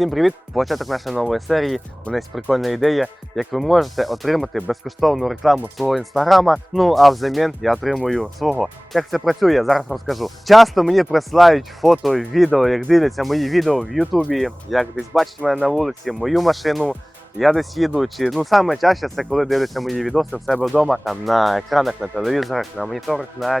Всім привіт! Початок нашої нової серії. У є прикольна ідея, як ви можете отримати безкоштовну рекламу свого інстаграма. Ну а взамін я отримую свого. Як це працює, зараз розкажу. Часто мені присилають фото, відео, як дивляться мої відео в Ютубі, як десь бачать мене на вулиці, мою машину. Я десь їду, чи ну саме чаще це коли дивляться мої відоси в себе вдома, там на екранах, на телевізорах, на моніторах, на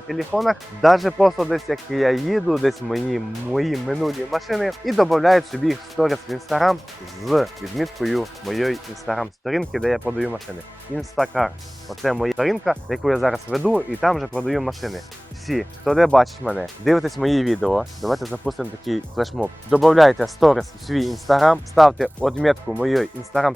телефонах. Даже просто десь як я їду, десь мені мої минулі машини і додають собі їх в сторіс в інстаграм з відміткою моєї інстаграм-сторінки, де я продаю машини. Інстакар. Оце моя сторінка, яку я зараз веду, і там вже продаю машини. Всі, хто де бачить мене, дивитесь мої відео. Давайте запустимо такий флешмоб. Добавляйте сторіс у свій інстаграм, ставте одмітку моєї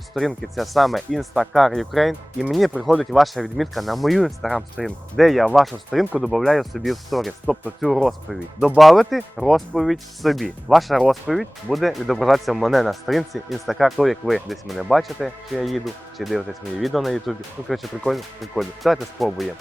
інстаграм-сторінки, це саме Instacar Ukraine, і мені приходить ваша відмітка на мою інстаграм-сторінку, де я вашу сторінку додаю собі в сторіс, тобто цю розповідь. Добавити розповідь собі. Ваша розповідь буде відображатися в мене на сторінці Instacar, то як ви десь мене бачите, що я їду, чи дивитесь мої відео на Ютубі. Ну коротше, прикольно, прикольно. Давайте спробуємо.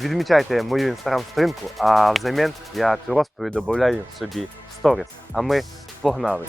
Відмічайте мою інстаграм-сторінку, а взамін я цю розповідь додаю собі в сторіс. А ми погнали.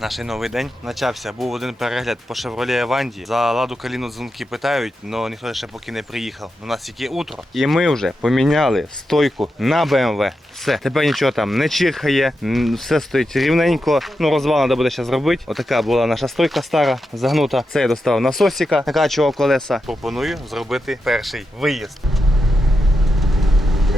Наш новий день почався. Був один перегляд по Chevrolet Аванді. За ладу каліну дзвонки питають, але ніхто ще поки не приїхав. У нас тільки утро. І ми вже поміняли стойку на BMW. Все, тепер нічого там не чирхає, все стоїть рівненько. Ну, розвал треба буде ще зробити. Отака була наша стойка стара, загнута. Це я достав насосика, накачував колеса. Пропоную зробити перший виїзд.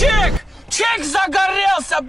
Чек! Чек загорелся!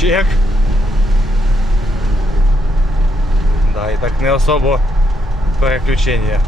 Чек. Да, і так не особо переключення.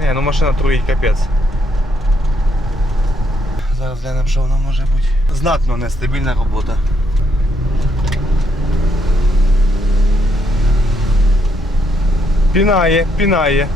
Не, ну машина труїть капець. Зараз глянемо, що воно може бути. Знатно нестабільна робота. Пінає, пінає.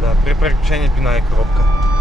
Да, при переключенні пінає коробка.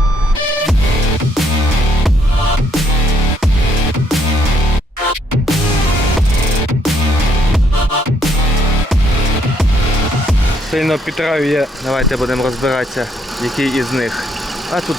Сильно підтравює. Давайте будемо розбиратися, який із них. А тут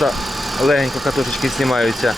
легенько катушечки знімаються.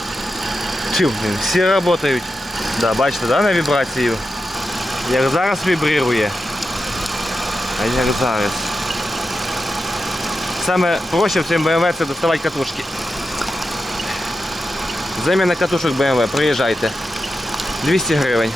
Чу, блін, всі працюють. Да, бачите, да, на вібрацію? Як зараз вібрирує. А як зараз. Саме проще в цьому BMW це доставати катушки. Заміна катушок BMW, приїжджайте. 200 гривень.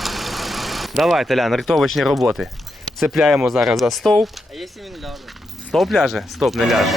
Давай, Толян, рятовочні роботи. Цепляємо зараз за стовп. А якщо він ляже? Стовп ляже? Стоп, не ляже.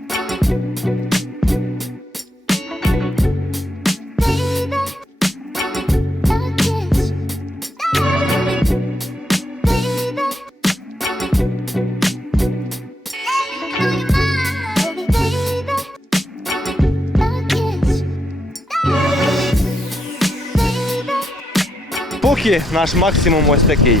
Наш максимум ось такий.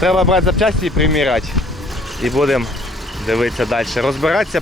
Треба брати запчасті і приміряти. І будемо дивитися далі. Розбиратися.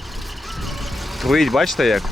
Труїть, бачите як?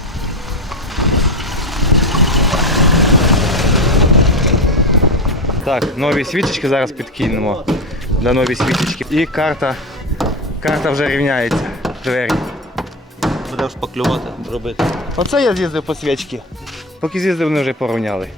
Так, нові свічечки зараз підкинемо для нові свічечки. І карта. Карта вже рівняється. Двері. Будемо шпаклювати, робити. Оце я з'їздив по свічки. Поки з'їздив, вони вже порівняли.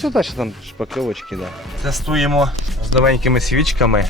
Все далі там шпаковочки, да. Тестуємо з новенькими свічками.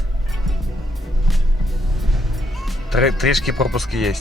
Три, трішки пропуски є.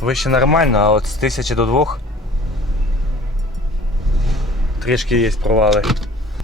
Вище нормально, а от з 1000 до 2 трішки є провали.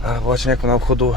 А, бачимо, як вона в ходу.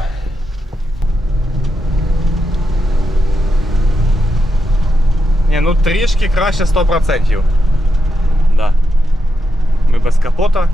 Ні, ну трішки краще 100%. Да. Ми без капота.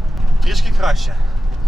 Трішки краще.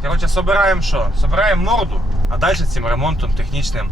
Коротше, собираємо що? Собираємо морду, а далі цим ремонтом технічним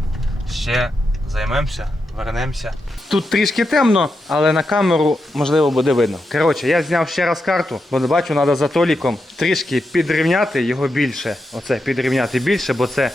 ще займемося. вернемося. Тут трішки темно, але на камеру можливо буде видно. Коротше, я зняв ще раз карту, бо бачу, треба за толіком трішки підрівняти його більше. Оце підрівняти більше, бо це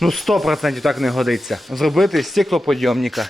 ну 100% так не годиться. Зробити стеклоподйомника.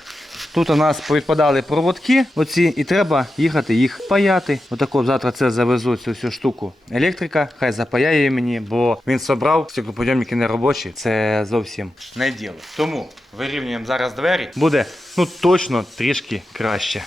Тут у нас повідпадали проводки, оці, і треба їхати їх паяти. Отако завтра це завезу цю всю штуку. Електрика, хай запаяє мені, бо він собрав стеклоподйомники не робочі. Це зовсім не діло. Тому вирівнюємо зараз двері. Буде ну точно трішки краще.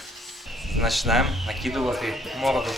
Почнемо накидувати морду.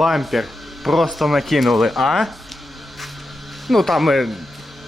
Бампер просто накинули, а? Ну там ми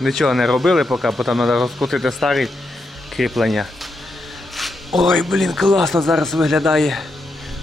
нічого не робили поки, бо там треба розкрутити старі кріплення. Ой, блін, класно зараз виглядає.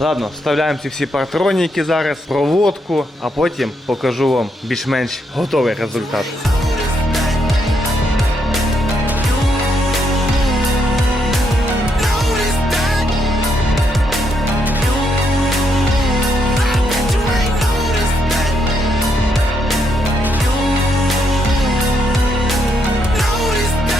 Ладно, вставляємо ці всі партроніки зараз, проводку, а потім покажу вам більш-менш готовий результат.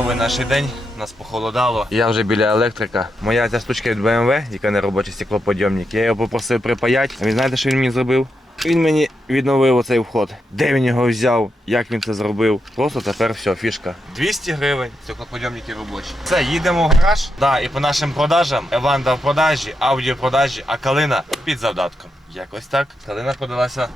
Новий наш день, нас похолодало. Я вже біля електрика. Моя ця штучка від BMW, яка не робочий стеклоподйомник. Я його попросив припаяти. А він знаєте, що він мені зробив? Він мені відновив оцей вход. Де він його взяв, як він це зробив. Просто тепер все, фішка. 200 гривень, стеклоподйомники робочі. Все, їдемо в гараж. Да, і по нашим продажам. Еванда в продажі, Ауді в продажі, а калина під завдатком. Якось так. Калина продалася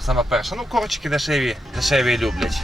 сама перша. Ну, корочки дешеві, дешеві люблять.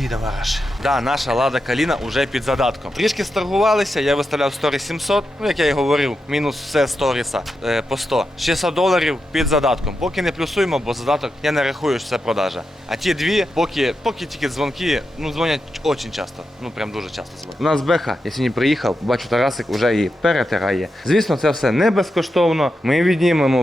Їдемо в. Да, наша лада каліна вже під задатком. Трішки сторгувалися, я виставляв сторіс 700, ну як я і говорив, мінус все сторіса е, по 100. 600 доларів під задатком. Поки не плюсуємо, бо задаток я не рахую, що це продажа. А ті дві, поки, поки тільки дзвонки, ну дзвонять дуже часто. Ну прям дуже часто дзвонять. У нас беха, я сьогодні приїхав, бачу, Тарасик вже її перетирає. Звісно, це все не безкоштовно. Ми віднімемо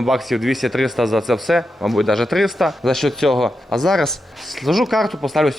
баксів 200-300 за це все, мабуть, навіть 300 за що цього. А зараз сложу карту, поставлю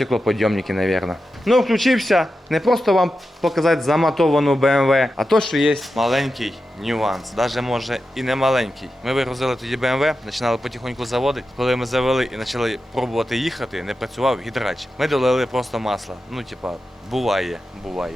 стеклоподйомники, навірно. Ну, включився не просто вам показати заматовану BMW, а то, що є маленький нюанс, навіть може і не маленький. Ми вигрузили тоді BMW, починали потихоньку заводити. Коли ми завели і почали пробувати їхати, не працював гідрач. Ми долили просто масло. Ну, типа, буває, буває.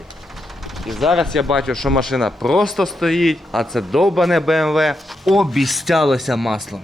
І зараз я бачу, що машина просто стоїть, а це довбане BMW обістялося маслом.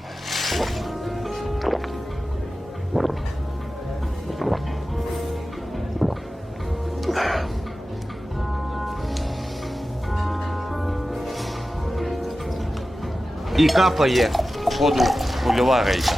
І капає походу рульова рейка.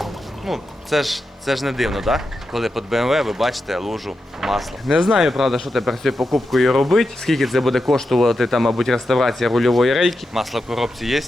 Ну, це ж це ж не дивно, так? Коли під BMW ви бачите лужу масла. Не знаю, правда, що тепер з цією покупкою робити. Скільки це буде коштувати, там, мабуть, реставрація рульової рейки. Масло в коробці є,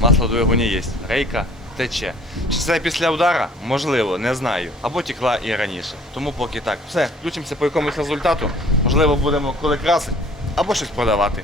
масло в двигуні є. Рейка тече. Чи це після удара? Можливо, не знаю. Або текла і раніше. Тому поки так. Все, включимося по якомусь результату. Можливо, будемо коли красити, або щось продавати.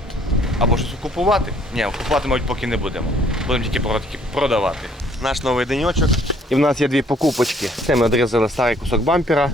Або щось купувати. Ні, купувати, мабуть, поки не будемо. Будемо тільки про- продавати. Наш новий денечок. І в нас є дві покупочки. Це ми одрізали старий кусок бампера.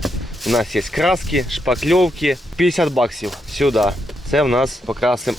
У нас є краски, шпакльовки. 50 баксів сюди. Це в нас покрасим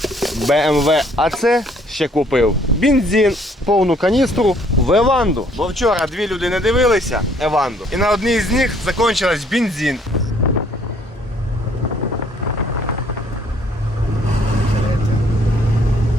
BMW. А це ще купив бензин, повну каністру в Еванду. Бо вчора дві люди не дивилися Еванду. І на одній з них закінчилась бензин.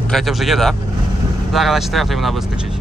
Третя вже є, так? Зараз на четверту вона вискочить.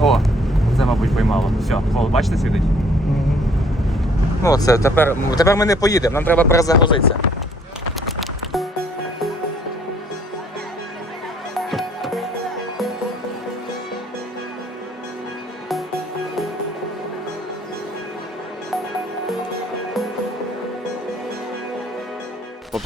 О, це, мабуть, поймало. Все, пол, бачите, світить? Ну, це тепер, тепер ми не поїдемо, нам треба перезагрузитися.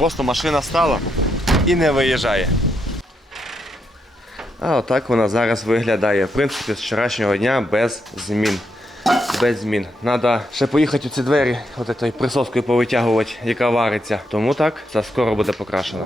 Просто машина стала і не виїжджає. А отак вона зараз виглядає. В принципі, з вчорашнього дня без змін. Без змін. Надо ще поїхати у ці двері, от той присоскою повитягувати, яка вариться. Тому так, це скоро буде покрашено.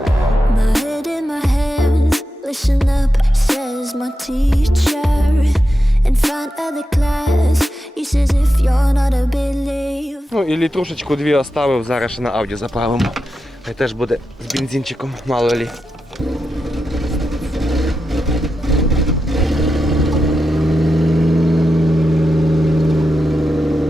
Ну і літрушечку дві оставив, зараз ще на ауді заправимо. Хай теж буде з бензинчиком, мало лі.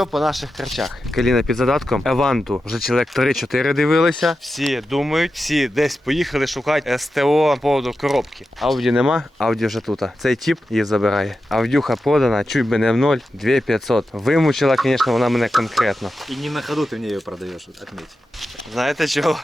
Що по наших крачах? Каліна під задатком. Еванту вже чоловік 3-4 дивилися. Всі думають, всі десь поїхали шукати СТО по поводу коробки. Ауді нема, Ауді вже тут. Цей тип її забирає. Авдюха продана, чуть би не в ноль, 2500. Вимучила, звісно, вона мене конкретно. І не на ходу ти мне її продаєш, отметь. Знаєте чого?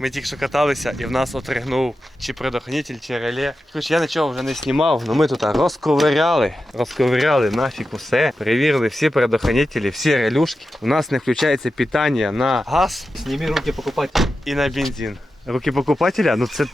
Ми тільки що каталися і в нас отригнув чи предохранитель, чи реле. Хоч я нічого вже не знімав, але ми тут розковиряли, розковиряли нафіг усе, перевірили всі предохранителі, всі релюшки. У нас не включається питання на газ Сними руки покупателя. і на бензин. Руки покупателя? Ну це.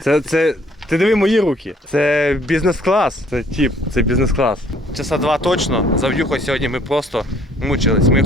Це. це. Ти диви мої руки. Це бізнес-клас. Це тип, це бізнес-клас. Часа два точно. Завдюхо сьогодні ми просто мучились. Ми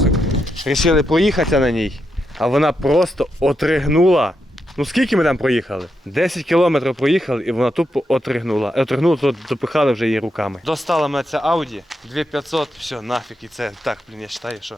вирішили проїхатися на ній, а вона просто отригнула. Ну скільки ми там проїхали? 10 кілометрів проїхали і вона тупо отригнула. Отригнула, то допихали вже її руками. Достала мене ця Audi 2500, все, нафіг. І це так, блін, я вважаю, що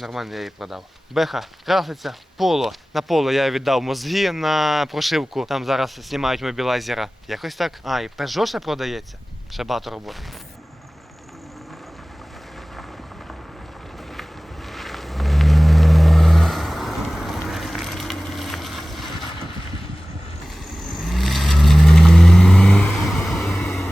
нормально я її продав. Беха краситься, поло. На поло я віддав мозги на прошивку. Там зараз знімають мобілайзера. Якось так. А, і Peugeot продається. Ще багато роботи.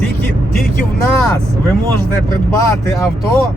Тільки, тільки в нас ви можете придбати авто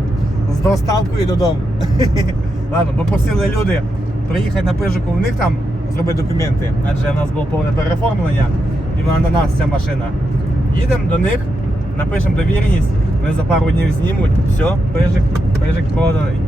з доставкою додому. Ладно, попросили люди приїхати на пижику в них там зробити документи, адже в нас було повне переформлення, і вона на нас ця машина. Їдемо до них, напишемо довіреність, вони за пару днів знімуть, все, пижик, пижик проданий.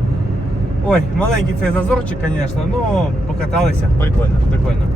Ой, маленький цей зазорчик, звісно, ну покаталися, прикольно, прикольно.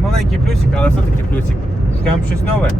Маленький плюсик, але все-таки плюсик. Шукаємо щось нове.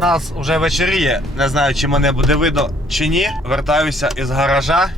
Нас вже вечеріє, не знаю, чи мене буде видно чи ні. Вертаюся із гаража,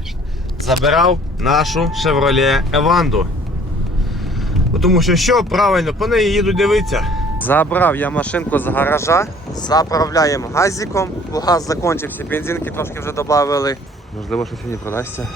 забирав нашу Chevrolet Evandu. Тому що що правильно, по неї їду дивитися. Забрав я машинку з гаража, заправляємо газиком, газ закінчився, бензинки трошки вже додали. Можливо, що сьогодні продасться.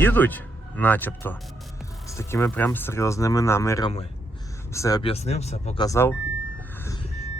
Їдуть, начебто, з такими прям серйозними намірами. Все об'яснив, все показав.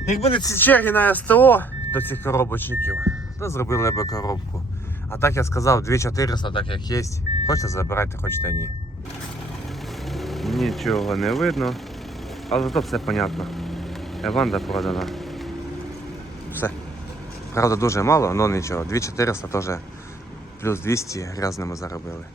Якби не ці черги на СТО до цих коробочників, то зробили би коробку. А так я сказав 2400, так як є. Хочете забирайте, хочете ні. Нічого не видно, але зато все понятно. Еванда продана. Все. Правда, дуже мало, але нічого. 2400 теж плюс 200 грязними заробили.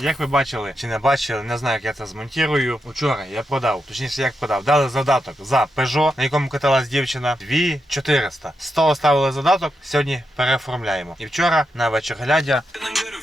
Як ви бачили чи не бачили, не знаю, як я це змонтірую. Учора я продав, точніше як продав, дали задаток за Peugeot, на якому каталась дівчина, 2400. 100 оставили задаток, сьогодні переоформляємо. І вчора на вечір глядя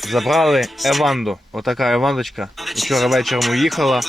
забрали Еванду. Отака Евандочка. Вчора вечором уїхала.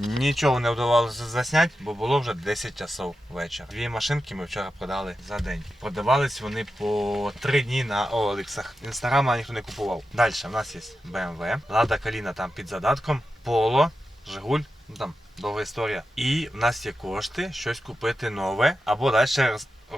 Нічого не вдавалося засняти, бо було вже 10 часов вечора. Дві машинки ми вчора продали за день. Продавались вони по 3 дні на OLX. Інстаграма ніхто не купував. Далі в нас є BMW, Лада Каліна там під задатком, Поло, Жигуль, ну там довга історія. І в нас є кошти щось купити нове або далі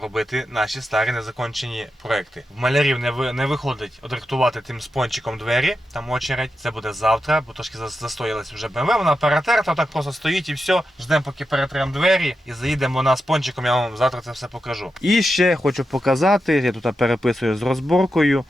робити наші старі незакончені проекти. В малярів не ви не виходить одректувати тим спончиком двері. Там очередь. Це буде завтра, бо трошки за- застоялась вже БМВ. Вона перетерта, так просто стоїть і все. Ждемо, поки перетремо двері і заїдемо на спончиком. Я вам завтра це все покажу. І ще хочу показати. Я тут переписую з розборкою.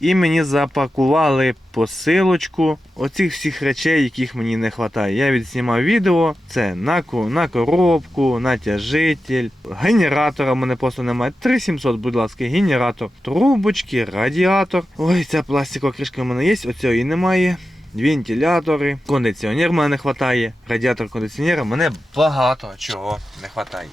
І мені запакували посилочку оцих всіх речей, яких мені не вистачає. Я відснімав відео. Це на, на коробку, натяжитель, генератора мене просто немає. 3700, будь ласка, генератор, трубочки, радіатор. Ой, ця пластикова кришка в мене є, оцього і немає. Вентилятори, кондиціонер мене не вистачає, радіатор кондиціонера мене багато чого не вистачає.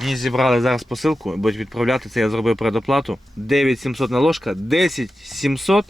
Мені зібрали зараз посилку, будуть відправляти це, я зробив предоплату. 9700 на ложка, 10700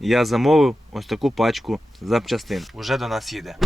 я замовив ось таку пачку запчастин. Уже до нас їде.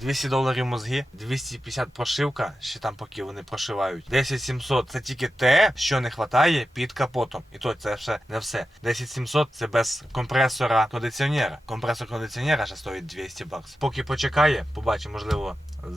200 доларів мозги, 250 прошивка, ще там поки вони прошивають. 10700 це тільки те, що не вистачає під капотом. І то це все не все. 10700 це без компресора кондиціонера. Компресор кондиціонера ще стоїть 200 баксів. Поки почекає, побачимо, можливо,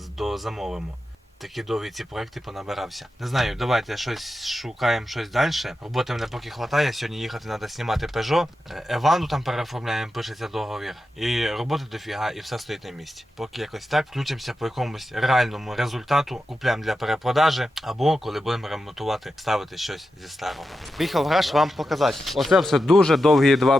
дозамовимо. Такі довгі ці проекти понабирався. Не знаю, давайте щось шукаємо щось далі. Роботи мене поки хватає. Сьогодні їхати треба знімати Peugeot. Е, Еванду там переоформляємо, пишеться договір. І роботи дофіга, і все стоїть на місці. Поки якось так, включимося по якомусь реальному результату, купляємо для перепродажі, або коли будемо ремонтувати, ставити щось зі старого. Приїхав в гараж вам показати. Оце все дуже довгі два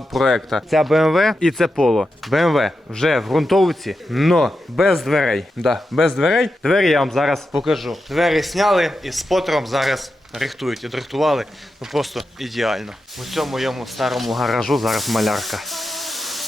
проекти. Ця BMW і це Polo. BMW вже в ґрунтовці, но без дверей. Да, без дверей. Двері я вам зараз покажу. Двері зняли і з потером зараз рихтують. Відрихтували. Ну просто ідеально. У цьому моєму старому гаражу зараз малярка.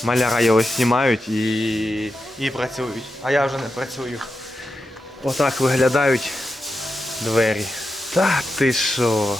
Маляра його знімають і, і працюють. А я вже не працюю. Отак виглядають двері. Та ти що?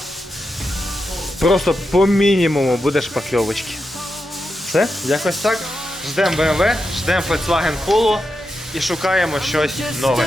Просто по мінімуму буде шпакльовочки. Все, якось так. Ждемо BMW, ждемо Volkswagen Polo і шукаємо щось нове.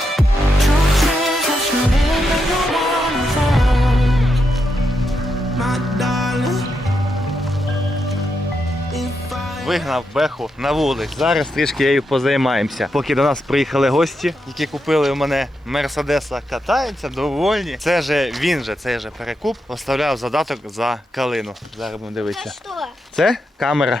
Вигнав беху на вулицю. Зараз трішки нею позаймаємося. Поки до нас приїхали гості, які купили у мене Мерседеса, катаються, довольні. Це же він же, цей же перекуп, оставляв задаток за калину. Зараз будемо дивитися. Что? Це камера.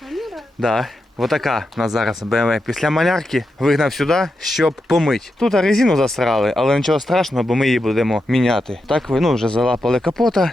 Камера? Да. Отака у нас зараз BMW. Після малярки вигнав сюди, щоб помити. Тут резину засрали, але нічого страшного, бо ми її будемо міняти. Так ви ну, вже залапали капота.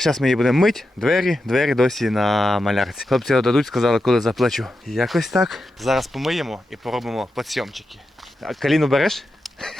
Зараз ми її будемо мити. Двері, двері досі на малярці. Хлопці дадуть, сказали, коли заплачу. Якось так. Зараз помиємо і поробимо підсйомчики. А каліну береш?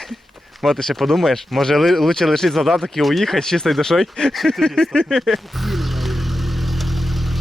Може, ти ще подумаєш, може ли, лучше лишити задаток і уїхати з чистою душою?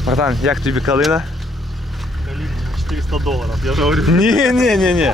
Братан, як тобі калина? 400 долларов, я говорю. Ні, ні, ні, ні.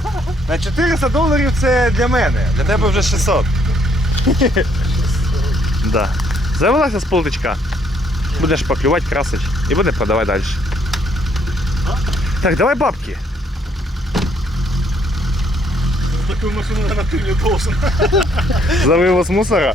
На 400 доларів це для мене. Для тебе вже 600. да. Завелася з полтичка. Будеш поклювати, красить і буде продавати далі. Так, давай бабки. Такую машину, наверное, ты не должен. За вивоз мусора.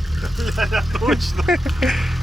Точно.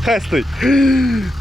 Хай стой.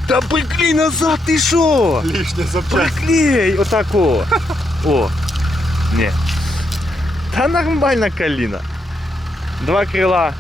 Та приклей назад, ти що? Лишняя запчасть. Приклей, отак о. О. Ні. Та нормальна каліна. Два крила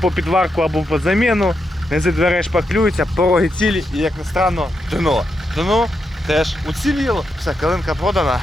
по підварку або по заміну. Низи дверей шпаклюються, пороги цілі і, як не странно, дно. Дно теж уціліло. Все, калинка продана.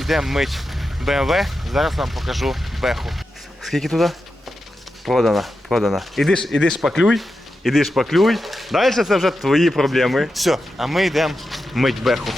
Йдемо мить BMW. Зараз вам покажу беху. Скільки туди? Продана, продана. Іди, ж- іди шпаклюй, іди шпаклюй. Далі це вже твої проблеми. Все, а ми йдемо мить беху.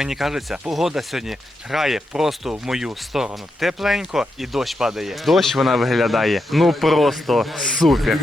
Мені кажеться, погода сьогодні грає просто в мою сторону. Тепленько і дощ падає. Дощ вона виглядає. Ну просто супер.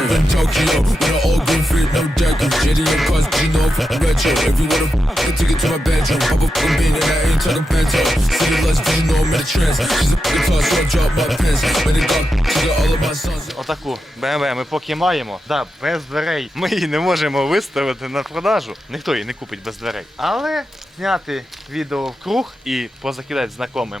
Tokyo, with an old green free with no jacket. Shady your cars, but you know I'm fucking retro. If you wanna f- I can take it to my bedroom. Pop a fucking bean and I ain't talking bento. City lights, but you know I'm in a trance. She's a fucking toss, so I drop my pants. But it got, she got all of my sons. Отаку BMW ми поки маємо. Да, без дверей. Ми її не можемо виставити на продажу. Ніхто її не купить без дверей. Але зняти відео в круг і позакидати знайомим.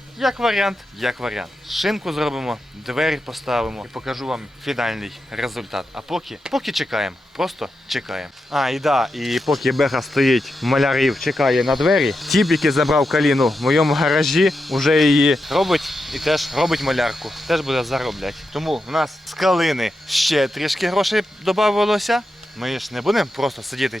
Як варіант, як варіант. Шинку зробимо, двері поставимо і покажу вам фінальний результат. А поки, поки чекаємо. Просто чекаємо. А, і да, і поки Беха стоїть, малярів чекає на двері. Тіп, який забрав каліну в моєму гаражі, вже її робить і теж робить малярку. Теж буде заробляти. Тому в нас з калини ще трішки грошей додавалося. Ми ж не будемо просто сидіти і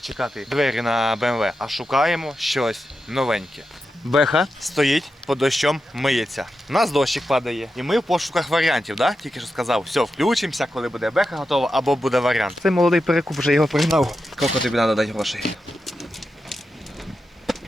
чекати двері на BMW, а шукаємо щось новеньке. Беха стоїть під дощом, миється. У нас дощик падає, і ми в пошуках варіантів, да? Тільки що сказав, все, включимося, коли буде беха готова, або буде варіант. Цей молодий перекуп вже його пригнав. Скільки тобі треба дати грошей?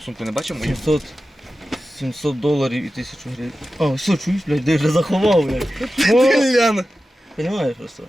Сумку не бачимо? 700, 700 доларів і 1000 гривень. А, все, чуєш, блядь, де вже заховав, блядь. Понимаєш просто?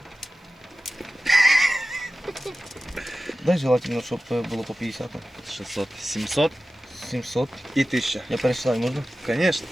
Дай желательно, щоб е, було по 50. 600, 700 700. і 1000. Я пересчитаю, можна? Конечно.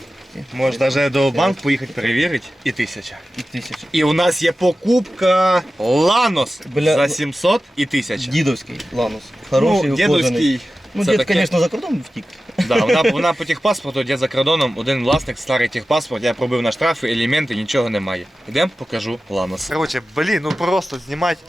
Можеш навіть до банку поїхати перевірити і 1000. І 1000. І у нас є покупка Ланос Бля, за ну- 700 і 1000. Дідовський Ланус. Хороший, ну, ухожений. дідовський. Ну, це дід, таке. звісно, за кордон втік. Да, вона, вона по техпаспорту, дід за кордоном, один власник, старий техпаспорт, я пробив на штрафи, елементи, нічого немає. Ідемо, покажу Ланос. Короче, блін, ну просто знімати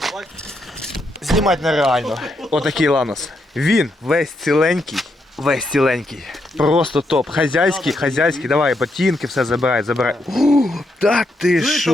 Знімати нереально. Отакий Ланос. Він весь ціленький. Весь ціленький. Просто топ. Хазяйський, хазяйський. Давай, ботинки, все забирай, забирай. Ух, Та ти що?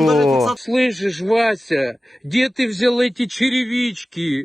Слышишь, Вася, где ты взял эти черевички?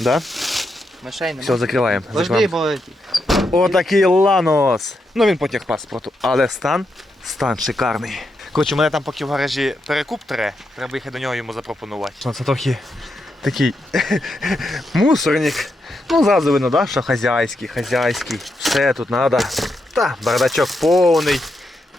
Да? Мишей Все, закриваємо. Важливо, закриваємо. бо Отакий Ланос. Ну він по техпаспорту, але стан, стан шикарний. Коротше, у мене там поки в гаражі перекуп тре, треба їхати до нього йому запропонувати. Це трохи такий мусорник. Ну, зразу видно, да, що хазяйський, хазяйський. Все тут треба. Та, бардачок повний.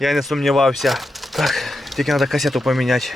Я не сумнівався. Так, тільки треба касету поміняти.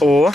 О!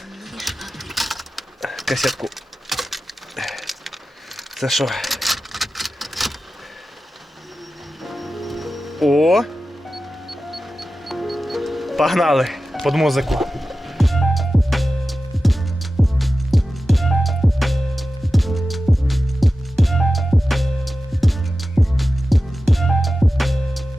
Касетку. Це що? О! Погнали під музику.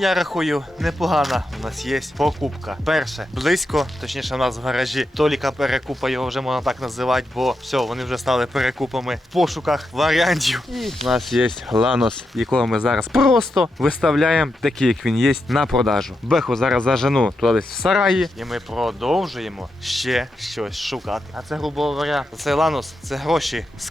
Я рахую, непогана у нас є покупка. Перше, близько, точніше, у нас в гаражі Толіка перекупа, його вже можна так називати, бо все, вони вже стали перекупами в пошуках варіантів. І у нас є Ланос, якого ми зараз просто виставляємо, такий як він є, на продажу. Беху зараз зажену туди десь в сараї, і ми продовжуємо ще щось шукати. А це, грубо говоря, цей Ланос це гроші з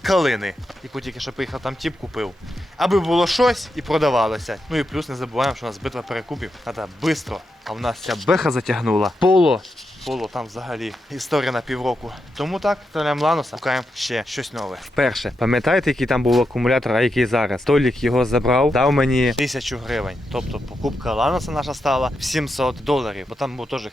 калини, яку тільки що приїхав там тіп купив. Аби було щось і продавалося. Ну і плюс не забуваємо, що у нас битва перекупів. Треба швидко. А в нас ця беха затягнула. Поло. Поло там взагалі історія на півроку. Тому так, вставляємо Ланоса, шукаємо ще щось нове. Вперше, пам'ятаєте, який там був акумулятор, а який зараз? Толік його забрав, дав мені тисячу гривень. Тобто покупка Ланоса наша стала 700 доларів. Бо там був теж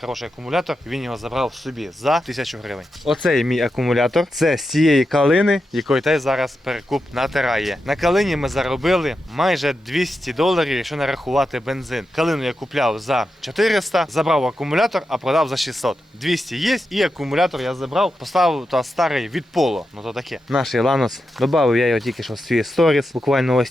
хороший акумулятор, він його забрав собі за тисячу гривень. Оцей мій акумулятор. Це з цієї калини, якої теж зараз перекуп натирає. На калині ми заробили майже 200 доларів, якщо не рахувати бензин. Калину я купляв за 400, забрав акумулятор, а продав за 600. 700. 200 є, і акумулятор я забрав, поставив та старий від поло. Ну то таке. Наш Ланос, додав я його тільки що в свій сторіс, буквально ось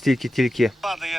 тільки-тільки.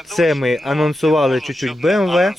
Це ми анонсували чуть-чуть BMW.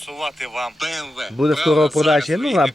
Буде скоро в продажі, ну а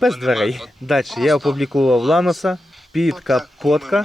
без дверей. Далі я опублікував Ланоса, під капотка.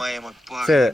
Це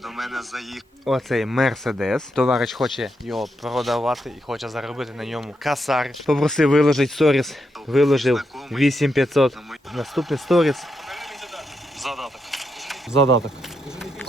оцей Мерседес. Товариш хоче його продавати і хоче заробити на ньому касар. Попросив виложити сторіс. Виложив 8500. Наступний сторіс. Задаток. Задаток.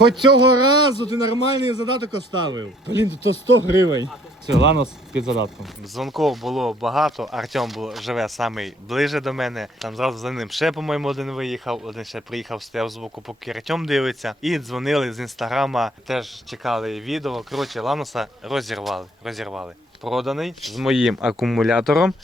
Хоч цього разу ти нормальний задаток оставив. Блін, то 100 гривень. Все, Ланос під задатком. Дзвонков було багато. Артем було, живе самий ближе до мене. Там зразу за ним ще, по-моєму, один виїхав, один ще приїхав, стояв звуку, поки Артем дивиться. І дзвонили з інстаграма, теж чекали відео. Коротше, Ланоса розірвали. розірвали. Проданий з моїм акумулятором.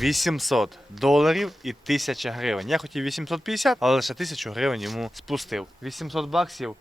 800 доларів і 1000 гривень. Я хотів 850, але лише 1000 гривень йому спустив. 800 баксів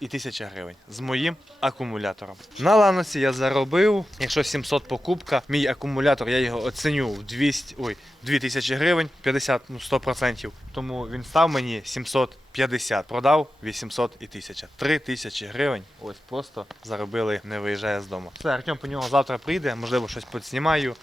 і 1000 гривень з моїм акумулятором. На Ланосі я заробив, якщо 700 покупка, мій акумулятор я його оціню в 200, ой, 2000 гривень, 50, ну 100%. Тому він став мені 750, продав 800 і 1000. 3000 гривень. Ось просто заробили, не виїжджає з дому. Все, Артем по нього завтра прийде, можливо, щось підснімаю.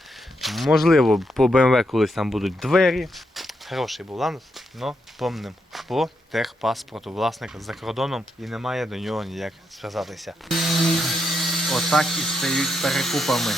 Можливо, по BMW колись там будуть двері. Хороший був Ланос, але помним по техпаспорту власник за кордоном і немає до нього ніяк зв'язатися. Отак і стають перекупами.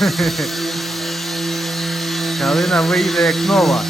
Калина вийде як нова.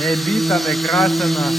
Не біта, не крашена.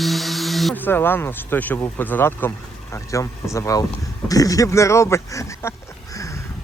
Ну все, ладно, той, що був під задатком, Артем забрав. Біб не робить.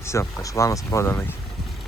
Все, тож Ланос проданий.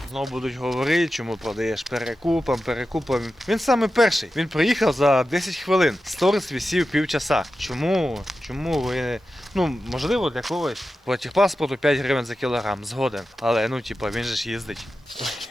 Знову будуть говорити, чому продаєш перекупом, перекупом. Він саме перший. Він приїхав за 10 хвилин. Сторис висів півчаса. Чому? Чому ви. Ну, можливо, для когось по техпаспорту 5 гривень за кілограм, згоден. Але ну, типа, він же ж їздить.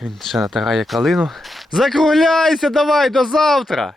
Він ще натирає калину. Закругляйся, давай до завтра!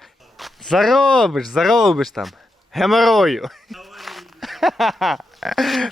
Заробиш, заробиш там. Геморою.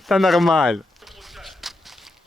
Та нормально.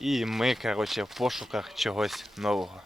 І ми, коротше, в пошуках чогось нового.